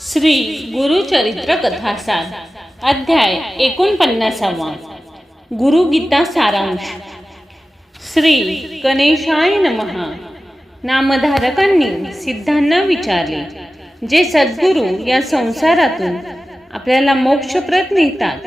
श्री गुरुचरित्र कथासार अध्याय एकोणपन्नासावा गुरुगीता सारांश. श्री गणेशाय नमहा नामधारकांनी सिद्धांना विचारले जे सद्गुरू या संसारातून आपल्याला मोक्षप्रत नेतात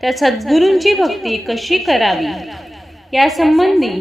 त्या सद्गुरूंची भक्ती कशी करावी? यासंबंधी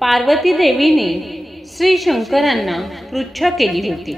पार्वती देवीने श्री शंकरांना पृच्छा केली होती.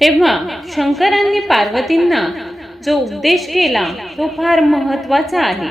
तेव्हा शंकरांनी पार्वतींना जो उपदेश केला तो फार महत्त्वाचा आहे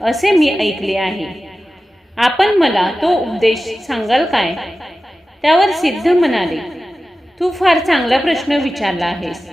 असे मी ऐकले आहे. आपण मला तो उपदेश सांगाल काय? त्यावर सिद्ध म्हणाले तू फार चांगला प्रश्न विचारला आहेस.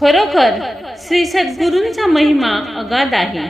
खरोखर श्री सद्गुरूंचा महिमा अगाध आहे.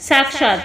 साक्षात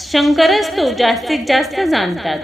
शंकरच तो जास्तीत जास्त जाणतात.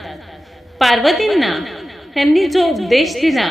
पार्वतींना त्यांनी जो उपदेश दिला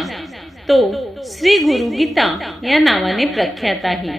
तो श्री गुरुगीता या नावाने प्रख्यात आहे.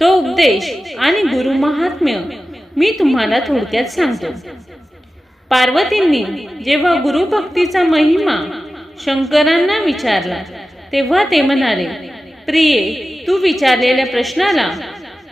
तो उपदेश आणि गुरु महात्म्य मी तुम्हाला थोडक्यात सांगतो. पार्वतींनी जेव्हा गुरुभक्तीचा महिमा शंकरांना विचारला तेव्हा ते म्हणाले प्रिये तू विचारलेल्या प्रश्नाला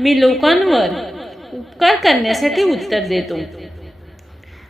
मी लोकांवर उपकार करण्यासाठी उत्तर देतो.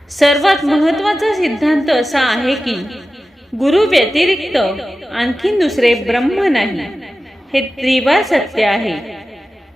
सर्वात महत्त्वाचा सिद्धांत असा आहे की गुरु व्यतिरिक्त आणखी दुसरे ब्रह्म नाही. हे त्रिवार सत्य आहे.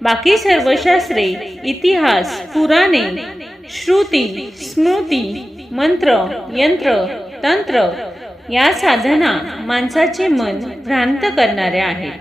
बाकी सर्व शास्त्रे इतिहास पुराणे श्रुती स्मृती मंत्र यंत्र तंत्र या साधना माणसाचे मन भ्रांत करणाऱ्या आहेत.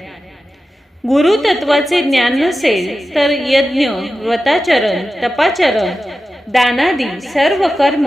गुरु तत्वाचे ज्ञान नसेल तर यज्ञ व्रताचरण तपाचरण दानादी सर्व कर्म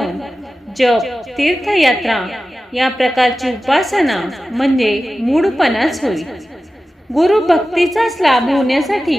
जप तीर्थयात्रा या प्रकारची उपासना म्हणजे मूडपणाच होईल गुरु भक्तीचाच लाभ होण्यासाठी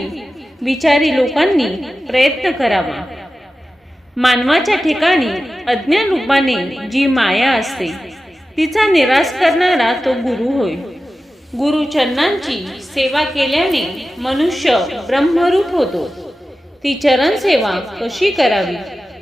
विचारी लोकांनी प्रयत्न करावा. मानवाच्या ठिकाणी अज्ञान रूपाने जी माया असते तिचा निराश करणारा तो गुरु होय. गुरुचरणांची सेवा केल्याने मनुष्य ब्रह्मरूप होतो. ती चरण सेवा कशी करावी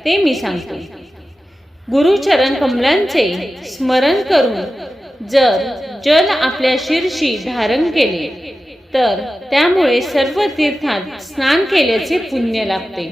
ते मी सांगतो. गुरुचरण कमलांचे स्मरण करून जर जल आपल्या शिरशी धारण केले तर त्यामुळे सर्व तीर्थात स्नान केल्याचे पुण्य लागते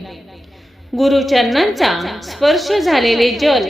गुरुचरणांचा स्पर्श झालेले जल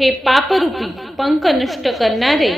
हे पापरूपी पंख नष्ट करणारे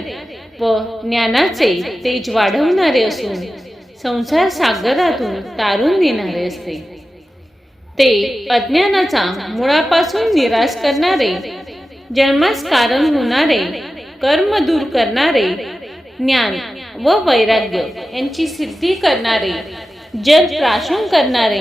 व ज्ञानाचे तेज वाढवणारे असून संसार सागरातून तारून नेणारे असते. ते अज्ञानाचा मुळापासून निराश करणारे जन्मास कारण होणारे कर्म दूर करणारे ज्ञान व वैराग्य यांची सिद्धी करणारे जल प्राशन करणारे.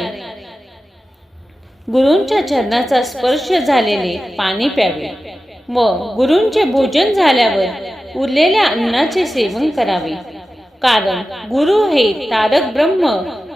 गुरूंच्या चरणाचा स्पर्श झालेले पाणी प्यावे व गुरूंचे भोजन झाल्यावर उरलेल्या अन्नाचे सेवन करावे. कारण गुरु हे तारक ब्रह्म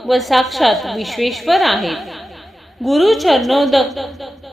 व साक्षात विश्वेश्वर आहेत. गुरु चरणोदक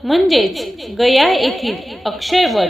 म्हणजेच गया येथील अक्षयवट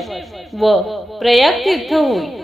व प्रयाग तीर्थ होय.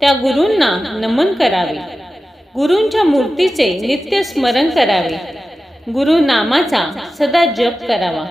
त्या गुरूंना नमन करावे. गुरूंच्या मूर्तीचे नित्य स्मरण करावे. गुरु नामाचा सदा जप करावा.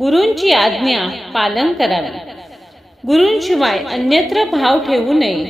गुरूंची आज्ञा पालन करावे. गुरूंशिवाय अन्यत्र भाव ठेवू नये.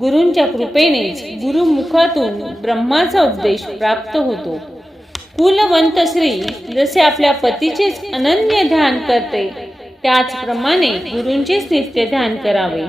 गुरूंच्या कृपेनेच गुरुमुखातून ब्रह्माचा उपदेश प्राप्त होतो. कुलवंत स्त्री जसे आपल्या पतीचेच अनन्य ध्यान करते त्याचप्रमाणे गुरूंचेच नित्य ध्यान करावे.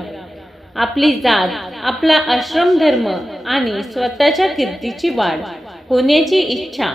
आपली जात आपला आश्रम धर्म आणि स्वतःच्या कीर्तीची वाढ होण्याची इच्छा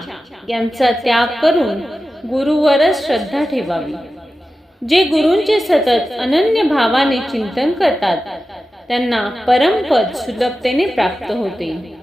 यांचा त्याग करून गुरुवरच श्रद्धा ठेवावी. जे गुरूंचे सतत अनन्य भावाने चिंतन करतात त्यांना परमपद सुलभतेने प्राप्त होते.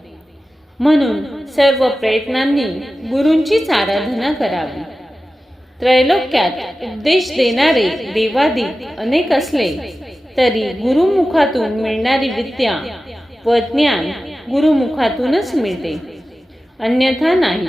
म्हणून सर्व प्रयत्नांनी गुरूंचीच आराधना करावी. त्रैलोक्यात उपदेश देणारे देवादी अनेक असले तरी गुरुमुखातून मिळणारी विद्या व ज्ञान गुरुमुखातूनच मिळते. अन्यथा नाही.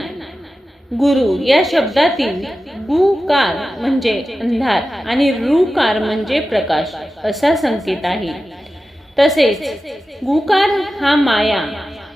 गुरु या शब्दातील गुकार म्हणजे अंधार आणि रुकार म्हणजे प्रकाश असा संकेत आहे. तसेच गुकार हा माया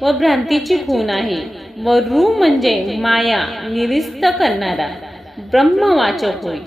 व भ्रांतीची खून आहे. व रू म्हणजे माया निरिस्त करणारा ब्रह्मवाचक होय.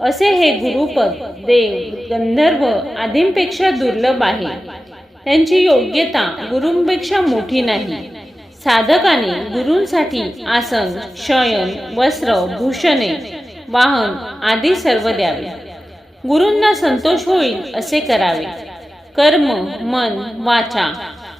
असे हे गुरुपद देव गंधर्व आदींपेक्षा दुर्लभ आहे. त्यांची योग्यता गुरुंपेक्षा मोठी नाही. साधकाने गुरूंसाठी आसन शयन वस्त्र भूषणे वाहन आदी सर्व द्यावे. गुरूंना संतोष होईल असे करावे. कर्म मन वाचा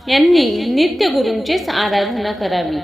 यांनी नित्य गुरूंचीच आराधना करावी.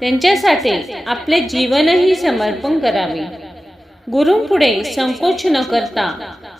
त्यांच्यासाठी आपले जीवनही समर्पण करावे. गुरुंपुढे संकोच न करता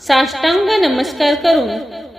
साष्टांग नमस्कार करून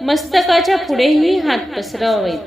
मस्तकाच्या पुढेही हात पसरवावेत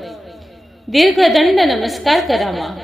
दीर्घदंड नमस्कार करावा.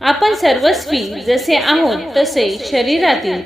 आपण सर्वस्वी जसे आहोत तसे शरीरातील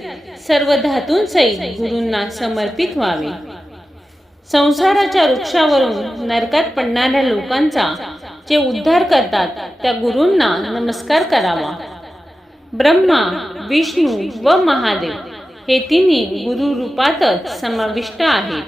सर्व धातूंसहित गुरूंना समर्पित व्हावे. संसाराच्या वृक्षावरून नरकात पडणाऱ्या लोकांचा जे उद्धार करतात त्या गुरूंना नमस्कार करावा. ब्रह्मा विष्णू व महादेव हे तिन्ही गुरु रूपातच समाविष्ट आहेत.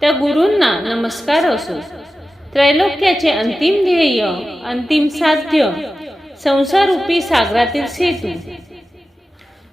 त्या गुरूंना नमस्कार असो. त्रैलोक्याचे अंतिम ध्येय अंतिम साध्य संसारूपी सागरातील सेतू.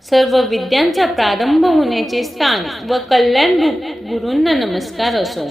सर्व विद्यांचा प्रारंभ होण्याचे स्थान व कल्याण रूप गुरूंना नमस्कार असो.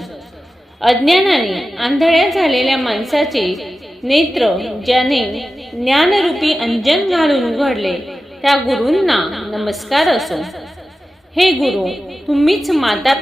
अज्ञानाने आंधळ्या झालेल्या माणसाचे नेत्र ज्याने ज्ञानरूपी अंजन घालून उघडले त्या गुरूंना नमस्कार असो. हे गुरु तुम्हीच माता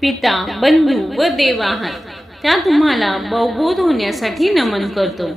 पिता बंधू व देव आहात. त्या तुम्हाला बहुबोध होण्यासाठी नमन करतो.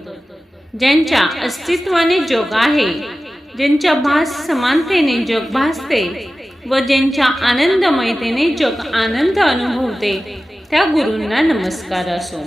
ज्यांच्या अस्तित्वाने जग आहे ज्यांच्या भास समानतेने जग भासते व ज्यांच्या आनंदमयतेने जग आनंद अनुभवते त्या गुरूंना नमस्कार असो.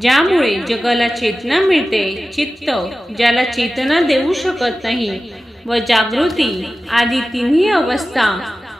ज्यामुळे जगाला चेतना मिळते चित्त ज्याला चेतना देऊ शकत नाही व जागृती आदी तिन्ही अवस्था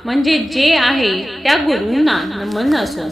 म्हणजे जे आहे त्या गुरूंना नमन असो.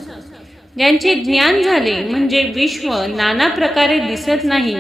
ज्यांचे ज्ञान झाले म्हणजे विश्व नाना प्रकारे दिसत नाही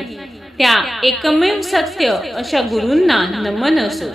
त्या एकमेव सत्य अशा गुरूंना नमन असो.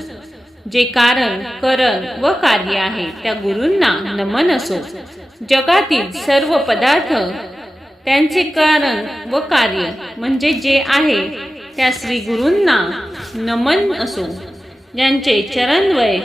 जे कारण करण व कार्य आहे त्या गुरूंना नमन असो. जगातील सर्व पदार्थ त्यांचे कारण व कार्य म्हणजे जे आहे त्या श्री गुरूंना नमन असो. ज्यांचे चरणवय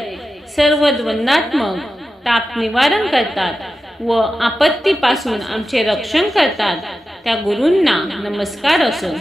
सर्व द्वंद्वात्मक ताप निवारण करतात व आपत्तीपासून आमचे रक्षण करतात त्या गुरूंना नमस्कार असो.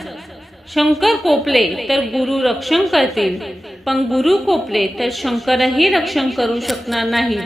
शंकर कोपले तर गुरु रक्षण करतील पण गुरु कोपले तर शंकरही रक्षण करू शकणार नाही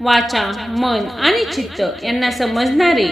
वाचा मन आणि चित्त यांना समजणारे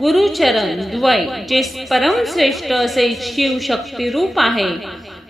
गुरुचरण द्वय जे परमश्रेष्ठ असे शिव शक्ती रूप आहे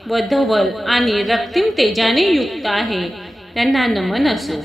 व धवल आणि रक्तिम तेजाने युक्त आहे त्यांना नमन असो.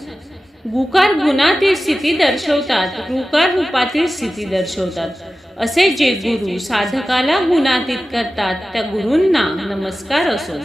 गुकार गुणातील स्थिती दर्शवतात गुकार रूपातील स्थिती दर्शवतात. असे जे गुरु साधकाला गुणातीत करतात त्या गुरूंना नमस्कार असो.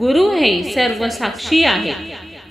गुरु हे सर्व साक्षी आहेत.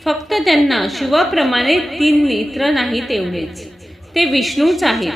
फक्त त्यांना शिवाप्रमाणे तीन नेत्र नाहीत एवढेच ते विष्णूच आहेत.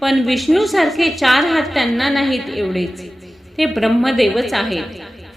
पण विष्णू सारखे चार हात त्यांना नाहीत एवढेच. ते ब्रह्मदेवच आहेत.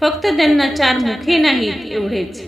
फक्त त्यांना चार मुखे नाहीत एवढेच.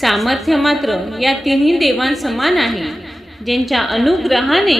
सामर्थ्य मात्र या तिन्ही देवांसमान आहे. ज्यांच्या अनुग्रहाने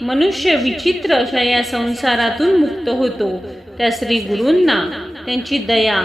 मनुष्य विचित्र अशा या संसारातून मुक्त होतो त्या श्री गुरूंना त्यांची दया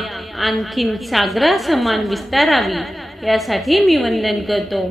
आणखीन सागरा समान विस्तारावी यासाठी मी वंदन करतो.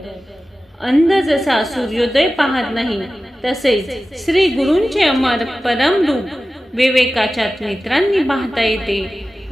अंध जसा सूर्योदय पाहत नाही तसेच श्री गुरूंचे अमर परम रूप विवेकाच्या नेत्रांनी पाहता येते.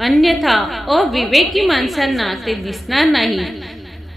अन्यथा अविवेकी माणसांना ते दिसणार नाही.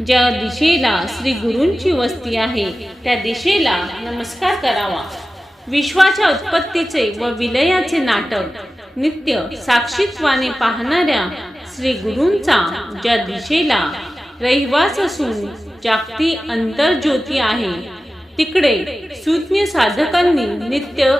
ज्या दिशेला श्री गुरूंची वस्ती आहे त्या दिशेला नमस्कार करावा. विश्वाच्या उत्पत्तीचे व विलयाचे नाटक नित्य साक्षीत्वाने पाहणाऱ्या श्री गुरूंचा ज्या दिशेला रहिवास असून जागती अंतर्ज्योती आहे. तिकडे सुज्ञ साधकांनी नित्य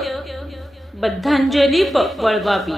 बद्धांजली वळवावी.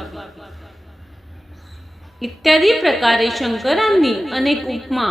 इत्यादी प्रकारे शंकरांनी अनेक उपमा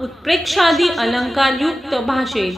उत्प्रेक्षादी अलंकारयुक्त भाषेत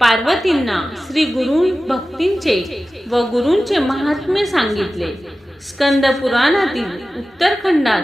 पार्वतींना श्री गुरु भक्तींचे व गुरूंचे महात्म्य सांगितले. स्कंद पुराणातील उत्तरखंडात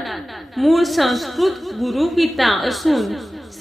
मूळ संस्कृत गुरुगीता असून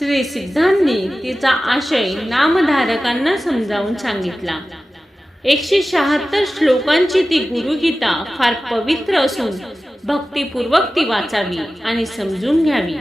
श्री सिद्धांनी तिचा आशय नामधारकांना समजावून सांगितला. एकशे शहात्तर श्लोकांची ती गुरुगीता फार पवित्र असून भक्तिपूर्वक ती वाचावी आणि समजून घ्यावी.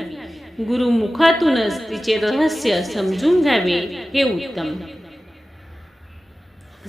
गुरुमुखातूनच तिचे रहस्य समजून घ्यावे हे उत्तम.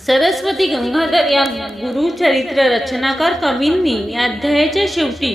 सरस्वती गंगाधर या गुरुचरित्र रचनाकार कवींनी या अध्यायाच्या शेवटी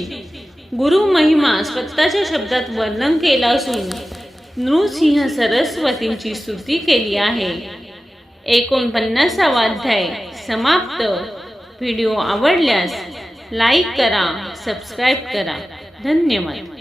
गुरु महिमा स्वतःच्या शब्दात वर्णन केलं असून नृसिंह सरस्वतींची स्तुती केली आहे. एकोणपन्नासावा अध्याय समाप्त. व्हिडिओ आवडल्यास लाईक करा सबस्क्राईब करा. धन्यवाद.